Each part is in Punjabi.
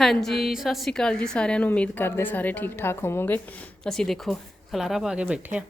ਹਾਂਜੀ, ਸਤਿ ਸ਼੍ਰੀ ਅਕਾਲ ਜੀ ਸਾਰਿਆਂ ਨੂੰ। ਉਮੀਦ ਕਰਦੇ ਸਾਰੇ ਠੀਕ ਠਾਕ ਹੋਵੋਗੇ। ਅਸੀਂ ਦੇਖੋ, ਖਲਾਰਾ ਪਾ ਕੇ ਬੈਠੇ ਆ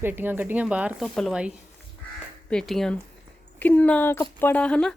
ਪੇਟੀਆਂ ਗੱਡੀਆਂ ਬਾਹਰ ਧੁੱਪ ਲਵਾਈ ਪੇਟੀਆਂ ਨੂੰ। ਕਿੰਨਾ ਕੱਪੜਾ, ਹਨਾ?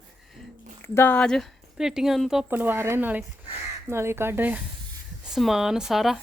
ਦਾਜ। ਪੇਟੀਆਂ ਨੂੰ ਧੁੱਪ ਲਵਾ ਰਹੇ ਨਾਲੇ। ਨਾਲੇ ਕੱਢ ਰਹੇ ਸਮਾਨ ਸਾਰਾ।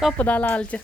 ਧੁੱਪ ਦਾ ਲਾਲਚ।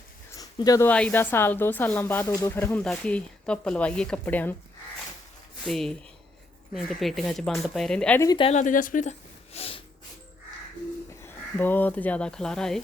ਜਦੋਂ ਆਈ ਦਾ ਸਾਲ, ਦੋ ਸਾਲਾਂ ਬਾਅਦ ਉਦੋਂ ਫਿਰ ਹੁੰਦਾ ਕਿ ਧੁੱਪ ਲਵਾਈਏ ਕੱਪੜਿਆਂ ਨੂੰ। ਤੇ ਨਹੀਂ ਤੇ ਪੇਟੀਆਂ 'ਚ ਬੰਦ ਪਏ ਰਹਿੰਦੇ। ਇਹਦੇ ਵੀ ਤਹਿ ਲਾ ਦੇ ਜਸਪ੍ਰੀਤ। ਬਹੁਤ ਜ਼ਿਆਦਾ ਖਲਾਰਾ ਏ।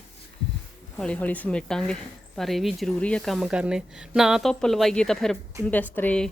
ਹੌਲੀ ਹੌਲੀ ਸਮੇਟਾਂਗੇ। ਪਰ ਇਹ ਵੀ ਜ਼ਰੂਰੀ ਆ ਕੰਮ ਕਰਨੇ। ਨਾ ਧੁੱਪ ਲਵਾਈਏ ਤਾਂ ਫਿਰ ਬਿਸਤਰੇ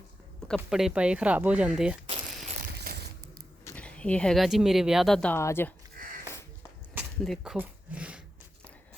ਕੱਪੜੇ ਪਏ ਖਰਾਬ ਹੋ ਜਾਂਦੇ ਆ। ਇਹ ਹੈਗਾ ਜੀ ਮੇਰੇ ਵਿਆਹ ਦਾ ਦਾਜ। ਦੇਖੋ।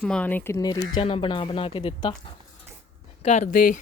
ਮਾਂ ਨੇ ਕਿੰਨੇ ਰੀਝਾਂ ਨਾਲ ਬਣਾ ਬਣਾ ਕੇ ਦਿੱਤਾ। ਘਰ ਦੇ।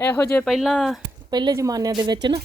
ਇਹੋ ਜਿਹੇ ਪਹਿਲਾਂ ਪਹਿਲੇ ਜ਼ਮਾਨਿਆਂ ਦੇ ਵਿੱਚ ਨਾ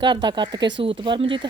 ਘਰ ਦਾ ਕੱਤ ਕੇ ਸੂਤ ਪਰਮਜੀਤ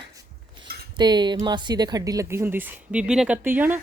ਤੇ ਮਾਸੀ ਦੇ ਖੱਡੀ ਲੱਗੀ ਹੁੰਦੀ ਸੀ। ਬੀਬੀ ਨੇ ਕੱਤੀ ਜਾਣਾ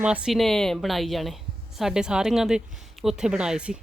ਮਾਸੀ ਨੇ ਬਣਾਈ ਜਾਣੇ। ਸਾਡੇ ਸਾਰਿਆਂ ਦੇ ਉੱਥੇ ਬਣਾਏ ਸੀ।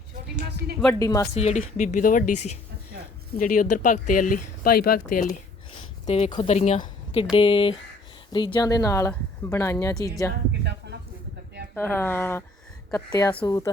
ਵੱਡੀ ਮਾਸੀ ਜਿਹੜੀ ਬੀਬੀ ਤੋਂ ਵੱਡੀ ਸੀ। ਜਿਹੜੀ ਉਧਰ ਭਗਤੇ ਵਾਲੀ ਭਾਈ ਭਗਤੇ ਵਾਲੀ ਤੇ ਵੇਖੋ ਦਰੀਆਂ ਕਿੱਡੇ ਰੀਝਾਂ ਦੇ ਨਾਲ ਬਣਾਈਆਂ ਚੀਜ਼ਾਂ। ਹਾਂ ਕੱਤਿਆ ਸੂਤ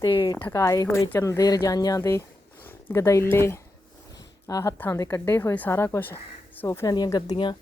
ਤੇ ਠਕਾਏ ਹੋਏ ਚੰਦੇ ਰਜਾਈਆਂ ਦੇ ਗਦੈਲੇ ਆ ਹੱਥਾਂ ਦੇ ਕੱਢੇ ਹੋਏ ਸਾਰਾ ਕੁਝ ਸੋਫਿਆਂ ਦੀਆਂ ਗੱਦੀਆਂ,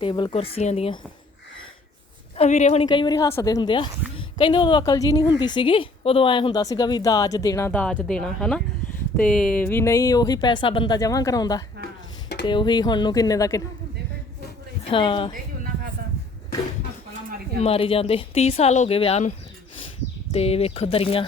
ਟੇਬਲ ਕੁਰਸੀਆਂ ਦੀਆਂ। ਆ ਵੀਰੇ ਹੁਣੀ ਕਈ ਵਾਰੀ ਹੱਸਦੇ ਹੁੰਦੇ ਆ। ਕਹਿੰਦੇ ਉਦੋਂ ਅਕਲ ਜੀ ਨਹੀਂ ਹੁੰਦੀ ਸੀਗੀ, ਉਦੋਂ ਐ ਹੁੰਦਾ ਸੀਗਾ ਵੀ ਦਾਜ ਦੇਣਾ ਦਾਜ ਦੇਣਾ, ਹਨਾ? ਤੇ ਵੀ ਨਹੀਂ, ਉਹੀ ਪੈਸਾ ਬੰਦਾ ਜਮ੍ਹਾਂ ਕਰਾਉਂਦਾ। ਤੇ ਉਹੀ ਹੁਣ ਨੂੰ ਕਿੰਨੇ ਦਾ ਕਿ ਹਾਂ। ਮਾਰੀ ਜਾਂਦੇ। 30 ਸਾਲ ਹੋ ਗਏ ਵਿਆਹ ਨੂੰ। ਤੇ ਵੇਖੋ ਦਰੀਆਂ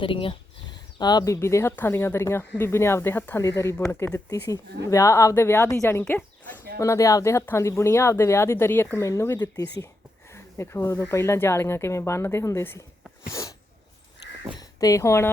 ਦਰੀਆਂ। ਆ ਬੀਬੀ ਦੇ ਹੱਥਾਂ ਦੀਆਂ ਦਰੀਆਂ ਬੀਬੀ ਨੇ ਆਪਦੇ ਹੱਥਾਂ ਦੀ ਦਰੀ ਬੁਣ ਕੇ ਦਿੱਤੀ ਸੀ। ਵਿਆਹ ਆਪਦੇ ਵਿਆਹ ਦੀ ਜਾਣੀ ਕਿ ਉਹਨਾਂ ਦੇ ਆਪਦੇ ਹੱਥਾਂ ਦੀ ਬੁਣੀ ਆ ਆਪਦੇ ਵਿਆਹ ਦੀ ਦਰੀ ਇੱਕ ਮੈਨੂੰ ਵੀ ਦਿੱਤੀ ਸੀ। ਦੇਖੋ ਉਦੋਂ ਪਹਿਲਾਂ ਜਾਲੀਆਂ ਕਿਵੇਂ ਬੰਨਦੇ ਹੁੰਦੇ ਸੀ। ਤੇ ਹੁਣ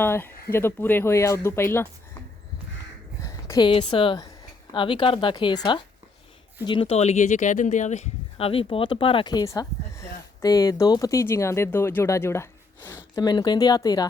ਜਦੋਂ ਪੂਰੇ ਹੋਏ ਆ ਉਦੋਂ ਪਹਿਲਾਂ ਖੇਸ ਆ ਵੀ ਘਰ ਦਾ ਖੇਸ ਆ ਜਿਹਨੂੰ ਤੌਲੀਏ ਜੇ ਕਹਿ ਦਿੰਦੇ ਆਵੇ ਆ ਵੀ ਬਹੁਤ ਭਾਰਾ ਖੇਸ ਆ। ਤੇ ਦੋ ਭਤੀਜੀਆਂ ਦੇ ਦੋ ਜੋੜਾ ਜੋੜਾ ਤੇ ਮੈਨੂੰ ਕਹਿੰਦੇ ਆ ਤੇਰਾ।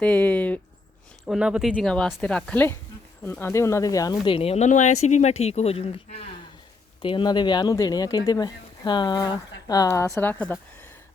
ਤੇ ਉਹਨਾਂ ਭਤੀਜੀਆਂ ਵਾਸਤੇ ਰੱਖ ਲੈ ਆਂਦੇ ਉਹਨਾਂ ਦੇ ਵਿਆਹ ਨੂੰ ਦੇਣੇ ਉਹਨਾਂ ਨੂੰ ਆਇਆ ਸੀ ਵੀ ਮੈਂ ਠੀਕ ਹੋ ਜਾਊਂਗੀ ਤੇ ਉਹਨਾਂ ਦੇ ਵਿਆਹ ਨੂੰ ਦੇਣੇ ਆ। ਕਹਿੰਦੇ ਮੈਂ ਹਾਂ, ਆਸ ਰੱਖਦਾ।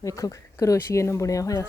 ਵੇਖੋ, ਕਰੋਸ਼ੀਏ ਨਾਲ ਬੁਣਿਆ ਹੋਇਆ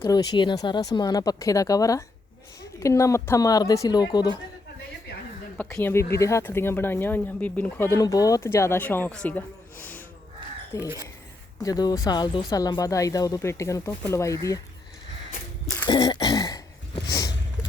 ਕਰੋਸ਼ੀਏ ਨਾਲ ਸਾਰਾ ਸਮਾਨ ਆ, ਪੱਖੇ ਦਾ ਕਵਰ ਆ। ਕਿੰਨਾ ਮੱਥਾ ਮਾਰਦੇ ਸੀ ਲੋਕ ਉਦੋਂ। ਪੱਖੀਆਂ ਬੀਬੀ ਦੇ ਹੱਥ ਦੀਆਂ ਬਣਾਈਆਂ ਹੋਈਆਂ। ਬੀਬੀ ਨੂੰ ਖੁਦ ਨੂੰ ਬਹੁਤ ਜ਼ਿਆਦਾ ਸ਼ੌਂਕ ਸੀਗਾ। ਤੇ ਜਦੋਂ ਸਾਲ ਦੋ ਸਾਲਾਂ ਬਾਅਦ ਆਈਦਾ, ਉਦੋਂ ਪੇਟੀਆਂ ਨੂੰ ਧੁੱਪ ਲਵਾਈ ਦੀ ਆ।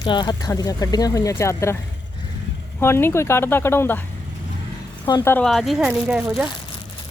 ਆ ਹੱਥਾਂ ਦੀਆਂ ਕੱਢੀਆਂ ਹੋਈਆਂ ਚਾਦਰਾਂ। ਹੁਣ ਨਹੀਂ ਕੋਈ ਕੱਢਦਾ ਕਢਾਉਂਦਾ। ਹੁਣ ਤਾਂ ਰਿਵਾਜ ਹੀ ਹੈ ਨਹੀਂ ਗਾ ਇਹੋ ਜਿਹਾ।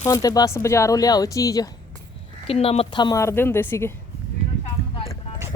ਹੁਣ ਤੇ ਬਸ ਬਾਜ਼ਾਰੋਂ ਲਿਆਓ ਚੀਜ਼। ਕਿੰਨਾ ਮੱਥਾ ਮਾਰਦੇ ਹੁੰਦੇ ਸੀਗੇ।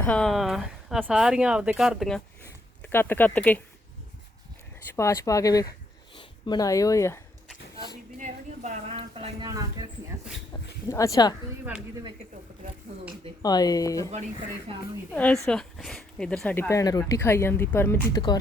ਹਾਂ ਆ ਸਾਰੀਆਂ ਆਪਦੇ ਘਰ ਦੀਆਂ ਕੱਤ ਕੱਤ ਕੇ ਛਪਾ ਛਪਾ ਕੇ ਵੇਖ, ਬਣਾਏ ਹੋਏ ਆ। ਆ ਬੀਬੀ ਨੇ ਇਹੋ ਜਿਹੀਆਂ 12 ਪਲਾਈਆਂ ਬਣਾ ਕੇ ਰੱਖੀਆਂ ਸੀ। ਅੱਛਾ। ਕੋਈ ਵੜਗੀ ਦੇ ਵਿੱਚ ਟੁੱਕ ਤੇ ਰੱਖ ਦੋਸਦੇ ਆਏ ਬੜੀ ਪਰੇਸ਼ਾਨ ਹੋਈ ਤੇ ਅੱਛਾ। ਇਧਰ ਸਾਡੀ ਭੈਣ ਰੋਟੀ ਖਾਈ ਜਾਂਦੀ ਪਰਮਜੀਤ ਕੌਰ।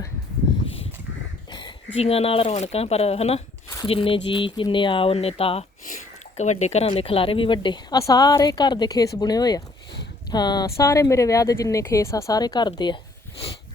ਜੀਆਂ ਨਾਲ ਰੌਣਕਾਂ ਪਰ ਹਨਾ ਜਿੰਨੇ ਜੀ ਜਿੰਨੇ ਆ ਉਹਨੇ ਤਾਂ। ਕ- ਵੱਡੇ ਘਰਾਂ ਦੇ ਖਲਾਰੇ ਵੀ ਵੱਡੇ। ਆ ਸਾਰੇ ਘਰ ਦੇ ਖੇਸ ਬੁਣੇ ਹੋਏ ਆ। ਹਾਂ ਸਾਰੇ ਮੇਰੇ ਵਿਆਹ ਦੇ ਜਿੰਨੇ ਖੇਸ ਆ ਸਾਰੇ ਘਰ ਦੇ ਆ।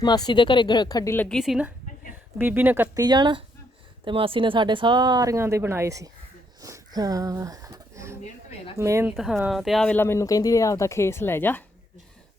ਮਾਸੀ ਦੇ ਘਰੇ ਖੱਡੀ ਲੱਗੀ ਸੀ ਨਾ। ਬੀਬੀ ਨੇ ਕੱਤੀ ਜਾਣਾ। ਤੇ ਮਾਸੀ ਨੇ ਸਾਡੇ ਸਾਰਿਆਂ ਦੇ ਬਣਾਏ ਸੀ। ਹਾਂ। ਮਿਹਨਤ, ਹਾਂ, ਤੇ ਆ ਵੇਲਾ ਮੈਨੂੰ ਕਹਿੰਦੀ ਵੀ ਆਪਦਾ ਖੇਸ ਲੈ ਜਾ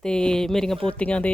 ਤੇ ਮੇਰੀਆਂ ਪੋਤੀਆਂ ਦੇ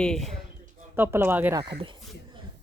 ਧੁੱਪ ਲਵਾ ਕੇ ਰੱਖ ਦੇ।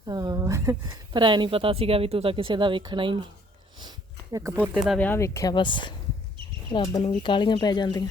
ਹਾਂ, ਪਰ ਐ ਨਹੀਂ ਪਤਾ ਸੀਗਾ ਵੀ ਤੂੰ ਤਾਂ ਕਿਸੇ ਦਾ ਵੇਖਣਾ ਹੀ ਨਹੀਂ। ਇੱਕ ਪੋਤੇ ਦਾ ਵਿਆਹ ਵੇਖਿਆ ਬਸ। ਰੱਬ ਨੂੰ ਵੀ ਕਾਲੀਆਂ ਪੈ ਜਾਂਦੀਆਂ।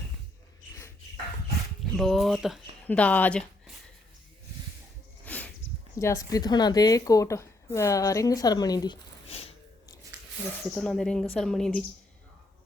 ਬਹੁਤ ਦਾਜ। ਜਸਪ੍ਰੀਤ ਹੁਣਾਂ ਦੇ ਕੋਟ ਰਿੰਗ ਸਰਮਣੀ ਦੀ। ਜਸਪ੍ਰੀਤ ਹੁਣਾਂ ਦੇ ਰਿੰਗ ਸਰਮਣੀ ਦੀ।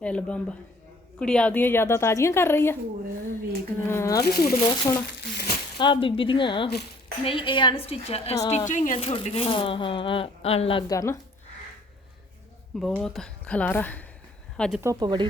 ਐਲਬਮ। ਕੁੜੀ ਆਪਦੀਆਂ ਯਾਦਾਂ ਤਾਜ਼ੀਆਂ ਕਰ ਰਹੀ ਆ। ਹਾਂ ਆ ਵੀ ਸੂਟ ਬਹੁਤ ਸੋਹਣਾ। ਆ ਬੀਬੀ ਦੀਆਂ ਆ ਉਹ ਨਹੀਂ ਇਹ ਅਨਸਟਿਚ ਸਟਿਚ ਹੋਈਆਂ ਥੋੜੀਆਂ ਹੀ। ਹਾਂ ਹਾਂ ਆਣ ਲੱਗਾ ਨਾ। ਬਹੁਤ ਖਲਾਰਾ। ਅੱਜ ਧੁੱਪ ਬੜੀ।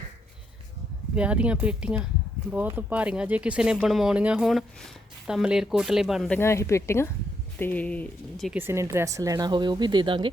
ਵਿਆਹ ਦੀਆਂ ਪੇਟੀਆਂ ਬਹੁਤ ਭਾਰੀਆਂ। ਜੇ ਕਿਸੇ ਨੇ ਬਣਵਾਉਣੀਆਂ ਹੋਣ ਤਾਂ ਮਲੇਰਕੋਟਲੇ ਬਣਦੀਆਂ ਇਹ ਪੇਟੀਆਂ। ਤੇ ਜੇ ਕਿਸੇ ਨੇ ਡਰੈਸ ਲੈਣਾ ਹੋਵੇ ਉਹ ਵੀ ਦੇ ਦਾਂਗੇ।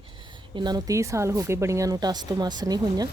ਇਹਨਾਂ ਨੂੰ 30 ਸਾਲ ਹੋ ਗਏ ਬੜੀਆਂ ਨੂੰ ਟਸ ਤੋਂ ਮਸ ਨਹੀਂ ਹੋਈਆਂ।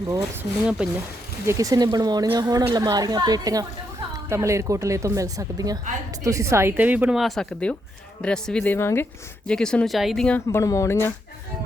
ਬਹੁਤ ਸੋਹਣੀਆਂ ਪਈਆਂ। ਜੇ ਕਿਸੇ ਨੇ ਬਣਵਾਉਣੀਆਂ ਹੋਣ, ਅਲਮਾਰੀਆਂ, ਪੇਟੀਆਂ, ਤਾਂ ਮਲੇਰਕੋਟਲੇ ਤੋਂ ਮਿਲ ਸਕਦੀਆਂ। ਤੁਸੀਂ ਸਾਈ ਤੇ ਵੀ ਬਣਵਾ ਸਕਦੇ ਹੋ। ਡਰੈਸ ਵੀ ਦੇਵਾਂਗੇ। ਜੇ ਕਿਸੇ ਨੂੰ ਚਾਹੀਦੀਆਂ ਬਣਵਾਉਣੀਆਂ,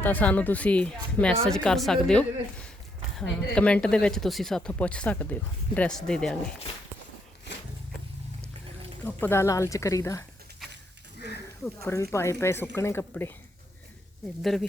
ਤਾਂ ਸਾਨੂੰ ਤੁਸੀਂ ਮੈਸੇਜ ਕਰ ਸਕਦੇ ਹੋ, ਕਮੈਂਟ ਦੇ ਵਿੱਚ ਤੁਸੀਂ ਸਾਥੋਂ ਪੁੱਛ ਸਕਦੇ ਹੋ। ਡਰੈਸ ਦੇ ਦਿਆਂਗੇ। ਧੁੱਪ ਦਾ ਲਾਲਚ ਕਰੀਦਾ। ਉੱਪਰ ਵੀ ਪਾਏ ਪਏ ਸੁੱਕਣੇ ਕੱਪੜੇ। ਇੱਧਰ ਵੀ।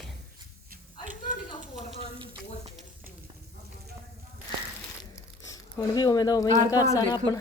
ਹੁਣ ਵੀ ਉਵੇਂ ਦਾ ਉਵੇਂ ਹੀ ਆ ਘਰ ਸਾਰਾ ਆਪਣਾ।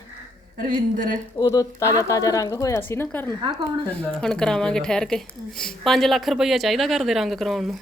ਰਵਿੰਦਰ। ਉਦੋਂ ਤਾਜ਼ਾ ਤਾਜ਼ਾ ਰੰਗ ਹੋਇਆ ਸੀ ਨਾ ਘਰ ਨੂੰ ਆ ਕੌਣ ਹੁਣ ਕਰਾਵਾਂਗੇ ਠਹਿਰ ਕੇ। 5 ਲੱਖ ਰੁਪਈਆ ਚਾਹੀਦਾ ਘਰ ਦੇ ਰੰਗ ਕਰਾਉਣ ਨੂੰ।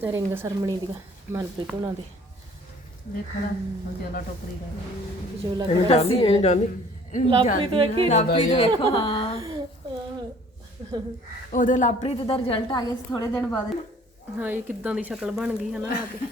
ਤੇ ਰਿੰਗ ਸਰਮਣੀ ਦੀਆਂ ਮਨਪ੍ਰੀਤ ਉਹਨਾਂ ਦੇ। ਦੇਖੋ ਨਾ ਜੋਲਾ ਟੋਕਰੀ ਦਾ। ਜੋ ਲੱਗ ਇਹ ਜਾਣੀ ਇਹ ਜਾਣੀ ਲਾਪ੍ਰੀਤ ਵੇਖੀ? ਲਾਪ੍ਰੀਤ ਵੇਖੋ ਹਾਂ। ਉਦੋਂ ਲਾਪ੍ਰੀਤ ਦਾ ਰਿਜ਼ਲਟ ਆ ਗਿਆ ਸੀ ਥੋੜੇ ਦਿਨ ਬਾਅਦ। ਹਾਂ ਇਹ ਕਿੱਦਾਂ ਦੀ ਸ਼ਕਲ ਬਣ ਗਈ ਹੈ ਨਾ ਆ ਕੇ।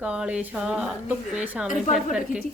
ਕਾਲੇ ਸ਼ਾ ਧੁੱਪੇ ਛਾਵੇਂ ਫਿਰ ਫਿਰ ਕੇ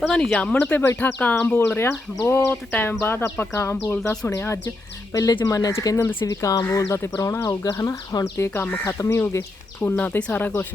ਪਤਾ ਨਹੀਂ ਜਾਮਣ ਤੇ ਬੈਠਾ ਕਾਂ ਬੋਲ ਰਿਹਾ। ਬਹੁਤ ਟਾਈਮ ਬਾਅਦ ਆਪਾਂ ਕਾਂ ਬੋਲਦਾ ਸੁਣਿਆ ਅੱਜ। ਪਹਿਲੇ ਜ਼ਮਾਨੇ 'ਚ ਕਹਿੰਦੇ ਹੁੰਦੇ ਸੀ ਵੀ ਕਾਂ ਬੋਲਦਾ ਤੇ ਪ੍ਰਾਹੁਣਾ ਆਊਗਾ ਹਨਾ? ਹੁਣ ਤੇ ਕੰਮ ਖਤਮ ਹੀ ਹੋ ਗਏ। ਫੋਨਾਂ ਤੇ ਸਾਰਾ ਕੁਝ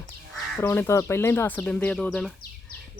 ਪ੍ਰਾਹੁਣੇ ਤਾਂ ਪਹਿਲਾਂ ਹੀ ਦੱਸ ਦਿੰਦੇ ਆ ਦੋ ਦਿਨ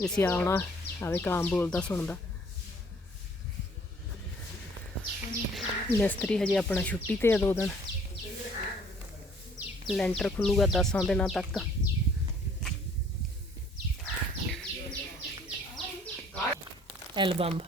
ਅਸੀਂ ਆਉਣਾ ਆਵੇ ਕਾਂ ਬੋਲਦਾ ਸੁਣਦਾ। ਮਿਸਤਰੀ ਹਜੇ ਆਪਣਾ ਛੁੱਟੀ ਤੇ ਆ ਦੋ ਦਿਨ। ਲੈਂਟਰ ਖੁੱਲੂਗਾ 10 ਦਿਨਾਂ ਤੱਕ। ਐਲਬਮ।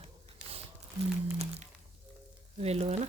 ਵੇਲੋ ਹੈ ਨਾ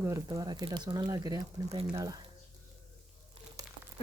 ਗੁਰਦੁਆਰਾ ਕਿੱਡਾ ਸੋਹਣਾ ਲੱਗ ਰਿਹਾ ਆਪਣੇ ਪਿੰਡ ਵਾਲਾ।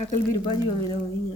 ਅਕਲ ਵੀਰ ਭਾਜੀ ਉਵੇਂ ਦਾ ਹੋਣੀ ਆ